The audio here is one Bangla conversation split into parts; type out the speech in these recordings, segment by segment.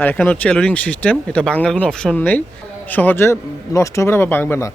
আর এখানে হচ্ছে এলোরিং সিস্টেম এটা বাংলার কোনো অপশন নেই। সহজে নষ্ট হবে না বা ভাঙবে না।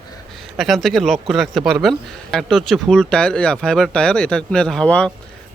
এখান থেকে লক করে রাখতে পারবেন। একটা হচ্ছে ফুল টায়ার ফাইবার টায়ার এটা আপনার হাওয়া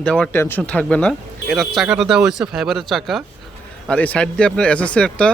দেওয়ার টেনশন থাকবে না। এটার চাকাটা দেওয়া হয়েছে ফাইবারের চাকা। আর এই সাইড দিয়ে আপনার এসএসের একটা,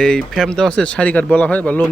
এই ফ্যাম দেওয়া আছে কাঠ বলা হয়, বা loan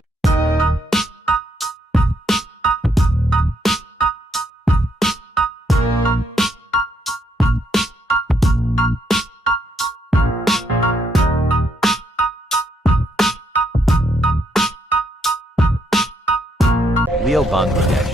Bangladesh.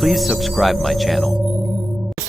Please subscribe my channel.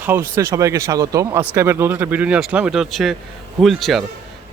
হাউসে সবাইকে স্বাগতম। আজকে আমি নতুন একটা ভিডিও নিয়ে আসলাম। এটা হচ্ছে হুইল চেয়ার।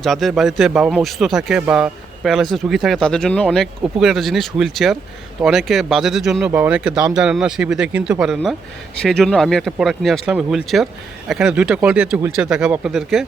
যাদের বাড়িতে বাবা মা অসুস্থ থাকে বা প্যারালাইসিস রুগী থাকে, তাদের জন্য অনেক উপকারী একটা জিনিস হুইল চেয়ার। তো অনেকে বাজেটের জন্য বা অনেকে দাম জানেন না, সেই বিধায় কিনতে পারেন না। সেই জন্য আমি একটা প্রোডাক্ট নিয়ে আসলাম, হুইল চেয়ার। এখানে দুইটা কোয়ালিটি আছে হুইল চেয়ার দেখাবো আপনাদেরকে।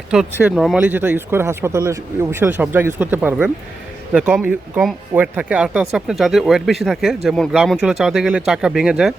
একটা হচ্ছে নর্মালি যেটা ইউজ করে হাসপাতালে অফিসিয়ালি সব জায়গায় ইউজ করতে পারবেন। কম কম ওয়েট থাকে। আরেকটা আছে আপনার যাদের ওয়েট বেশি থাকে, যেমন গ্রাম অঞ্চলে চালাতে গেলে চাকা ভেঙে যায়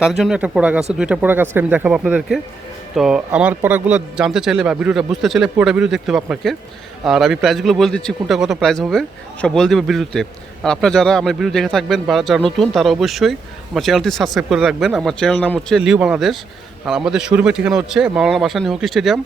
তার জন্য একটা প্রোডাক্ট আছে। দুইটা প্রোডাক্ট আজকে আমি দেখাবো আপনাদেরকে। তো আমার প্রোডাক্টগুলো জানতে চাইলে বা ভিডিওটা বুঝতে চাইলে পুরোটা ভিডিও দেখতে হবে আপনাকে। আর আমি প্রাইসগুলো বলে দিচ্ছি, কোনটা কত প্রাইস হবে, সব বলে দেবো ভিডিওতে। আর আপনারা যারা আমার ভিডিও দেখে থাকবেন বা যারা নতুন, তারা অবশ্যই আমার চ্যানেলটি সাবস্ক্রাইব করে রাখবেন। আমার চ্যানেল নাম হচ্ছে লিউ বাংলাদেশ আর আমাদের শোরুমের ঠিকানা হচ্ছে মাওলানা বাসানি হকি স্টেডিয়াম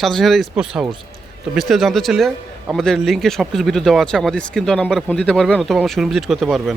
সাথে সাথে স্পোর্টস হাউস তো বিস্তারিত জানতে চাইলে আমাদের লিঙ্কে সব কিছু ভিডিও দেওয়া আছে। আমাদের স্ক্রিন দেওয়া নাম্বারে ফোন দিতে পারবেন অথবা আমার শোরুম ভিজিট করতে পারবেন।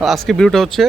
আর আজকে ভিডিওটা হচ্ছে,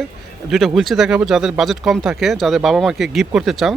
দুইটা হুইল চেয়ার দেখাবো। যাদের বাজেট কম থাকে, যাদের বাবা মাকে গিফট করতে চান,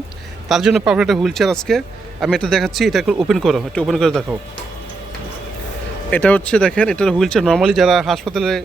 তার জন্য পারফেক্ট একটা হুইল চেয়ার আজকে। আমি এটা দেখাচ্ছি, এটা ওপেন করো, একটু ওপেন করে দেখাও। এটা হচ্ছে দেখেন, এটা হুইল চেয়ার নর্মালি যারা হাসপাতালে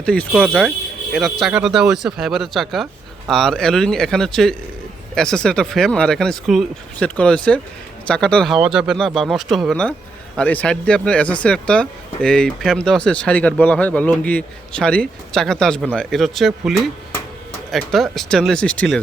এতে ইউজ করা যায়, এরা চাকাটা দেওয়া হয়েছে ফাইবারের চাকা। আর অ্যালোরিং এখানে হচ্ছে এসএসের একটা ফ্রেম আর এখানে স্ক্রু সেট করা হয়েছে। চাকাটার হাওয়া যাবে না বা নষ্ট হবে না। আর এই সাইড দিয়ে আপনার এসএসের একটা এই ফ্রেম দেওয়া আছে, শাড়ি কাঠ বলা হয়, বা লঙ্গি, শাড়ি, চাকাতে আসবে না। এটা হচ্ছে ফুলি একটা স্টেনলেস স্টিলের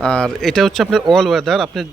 আর এটা হচ্ছে আপনার অল ওয়েদার আপনি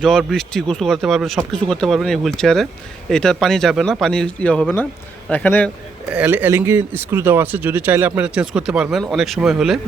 জ্বর, বৃষ্টি, গোসল করতে পারবেন সব কিছু করতে পারবেন এই হুইল চেয়ারে এটার পানি যাবে না, পানি ইয়ে হবে না। এখানে এল- এলিঙ্গি স্ক্রু দেওয়া আছে, যদি চাইলে আপনারা চেঞ্জ করতে পারবেন অনেক সময় হলে।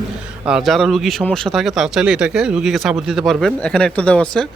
আর যারা রুগীর সমস্যা থাকে, তারা চাইলে এটাকে রুগীকে সাপোর্ট দিতে পারবেন। এখানে একটা দেওয়া আছে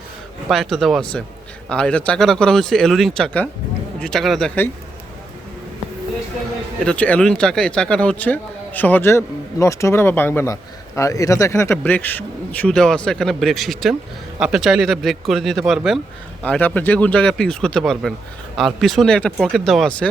পায়ে একটা দেওয়া আছে। আর এটা চাকাটা করা হয়েছে এলোরিং চাকা। যে চাকাটা দেখাই, এটা হচ্ছে অ্যালুমিনিয়াম চাকা। এই চাকাটা হচ্ছে সহজে নষ্ট হবে না বা ভাঙবে না। আর এটাতে এখানে একটা ব্রেক শু দেওয়া আছে, এখানে ব্রেক সিস্টেম। আপনি চাইলে এটা ব্রেক করে নিতে পারবেন, আর এটা আপনি যে কোন জায়গায় আপনি ইউজ করতে পারবেন। আর পিছনে একটা পকেট দেওয়া আছে,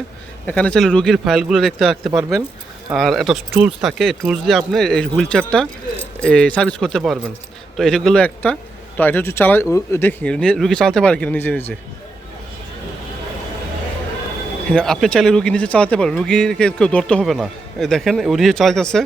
এখানে চাইলে রুগীর ফাইলগুলো রেখতে রাখতে পারবেন। আর একটা টুলস থাকে, এই টুলস দিয়ে আপনি এই হুইল চেয়ারটা সার্ভিস করতে পারবেন। তো এটাগুলো একটা, তো এটা হচ্ছে চালা দেখি রুগী চালাতে পারে কিনা নিজে নিজে? আপনি চাইলে রুগী নিজে চালাতে পারেন। রুগীকে কেউ ধরতে হবে না। দেখেন ও নিজে চালাইতেছে।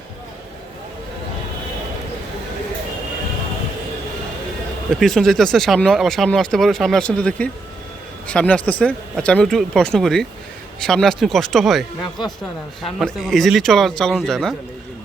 পিছন যাইতেছে সামনে আবার সামনে আসতে পারে সামনে আসছেন তো দেখি। সামনে আসতেছে। আচ্ছা আমি একটু প্রশ্ন করি। সামনে আসতে কষ্ট হয়? হয় মানে ইজিলি চলা চালানো যায় না?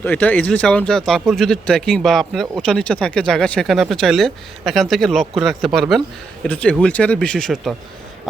তো এটা ইজিলি চালানো যায়। তারপর যদি ট্রেকিং বা আপনার ওচা নিচে থাকে জায়গা সেখানে আপনি চাইলে এখান থেকে লক করে রাখতে পারবেন। এটা হচ্ছে হুইল চেয়ারের বিশেষত্ব।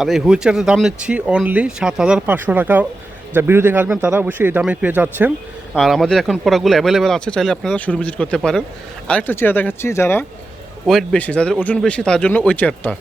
আর এই হুইল চেয়ারের দাম নিচ্ছি অনলি সাত হাজার পাঁচশো টাকা। যা বিরু দেখে আসবেন তারা অবশ্যই এই দামে পেয়ে যাচ্ছেন। আর আমাদের এখন পড়াগুলো অ্যাভেলেবেল আছে, চাইলে আপনারা শুরু ভিজিট করতে পারেন। আরেকটা চেয়ার দেখাচ্ছি যারা ওয়েট বেশি, যাদের ওজন বেশি, তার জন্য ওই চেয়ারটা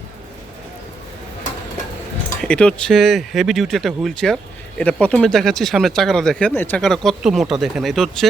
এটা হচ্ছে হেভি ডিউটি একটা হুইল চেয়ার। এটা প্রথমে দেখাচ্ছি, সামনের চাকাটা দেখেন। এই চাকাটা কত মোটা দেখেন। এটা হচ্ছে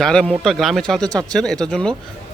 যারা মোটা গ্রামে চালাতে চাচ্ছেন, এটার জন্য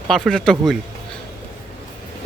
পারফেক্ট একটা হুইল।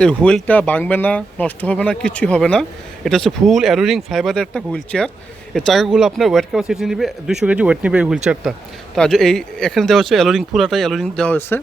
এই হুইলটা ভাঙবে না, নষ্ট হবে না, কিছুই হবে না। এটা হচ্ছে ফুল অ্যারোরিং ফাইবারের একটা হুইল চেয়ার। এই চাকাগুলো আপনার ওয়েট ক্যাপাসিটি নেবে দুশো কেজি ওয়েট নেবে এই হুইল চেয়ারটা। তো এই এখানে দেওয়া হচ্ছে অ্যালোরিং পুরাটাই অ্যালোরিং দেওয়া হয়েছে।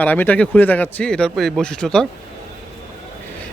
আর আমি এটাকে খুলে দেখাচ্ছি, এটার এই বৈশিষ্ট্যটা।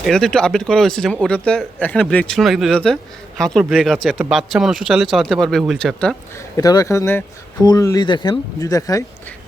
এটাতে একটু আপডেট করা হয়েছে, যেমন ওটাতে এখানে ব্রেক ছিল না, কিন্তু এটাতে হাতর ব্রেক আছে। একটা বাচ্চা মানুষও চাইলে চালাতে পারবে হুইল চেয়ারটা। এটারও এখানে ফুললি দেখেন, যদি দেখাই।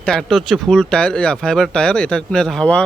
টায়ারটা হচ্ছে ফুল টায়ার ফাইবার টায়ার। এটা আপনার হাওয়া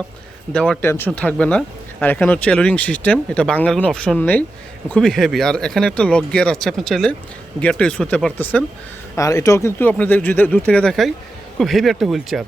দেওয়ার টেনশন থাকবে না। আর এখানে হচ্ছে এলোরিং সিস্টেম, এটা বাংলার কোনো অপশন নেই, খুবই হেভি আর এখানে একটা লক গিয়ার আছে, আপনি চাইলে গিয়ারটা ইউজ করতে পারতেছেন। আর এটাও কিন্তু আপনাদের যদি দূর থেকে দেখাই, খুব হেভি একটা হুইল চেয়ার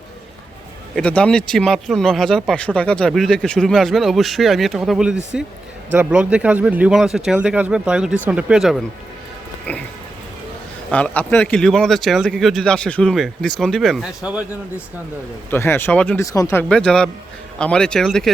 এটা দাম নিচ্ছি মাত্র ন হাজার পাঁচশো টাকা। যারা ভিডিও দেখে শুরুমে আসবেন, অবশ্যই আমি একটা কথা বলে দিচ্ছি, যারা ব্লগ দেখে আসবেন লিউ বাংলাদেশের চ্যানেল দেখে আসবেন, তারা কিন্তু ডিসকাউন্টে পেয়ে যাবেন। আর আপনারা কি লিউ বাংলাদেশ চ্যানেল থেকে কেউ যদি আসে শুরুমে ডিসকাউন্ট দিবেন? হ্যাঁ সবার জন্য ডিসকাউন্ট দেওয়া যাবে। তো হ্যাঁ সবার জন্য ডিসকাউন্ট থাকবে। যারা আমার এই চ্যানেল থেকে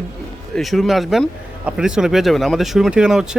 এই শোরুমে আসবেন আপনি ডিসকাউন্টে পেয়ে যাবেন। আমাদের শোরুমের ঠিকানা হচ্ছে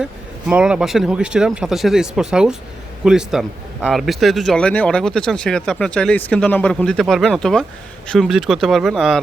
মাওলানা বাসানি হকি স্টেডিয়াম সাতাশে স্পোর্টস হাউস গুলিস্তান আর বিস্তারিত যদি অনলাইনে অর্ডার করতে চান সেক্ষেত্রে আপনার চাইলে স্ক্রিন দেওয়া নাম্বারে ফোন দিতে পারবেন অথবা শোরুম ভিজিট করতে পারবেন। আর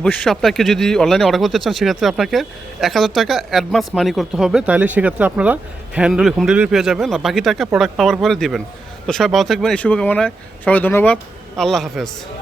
অবশ্যই আপনাকে যদি অনলাইনে অর্ডার করতে চান, সেক্ষেত্রে আপনাকে এক হাজার টাকা অ্যাডভান্স মানি করতে হবে। তাহলে সেক্ষেত্রে আপনারা হ্যান্ড হোম ডেলিভারি পেয়ে যাবেন। আর বাকি টাকা প্রোডাক্ট পাওয়ার পরে দেবেন। তো সবাই ভালো থাকবেন, এই শুভকামনায় সবাই ধন্যবাদ। আল্লাহ হাফেজ।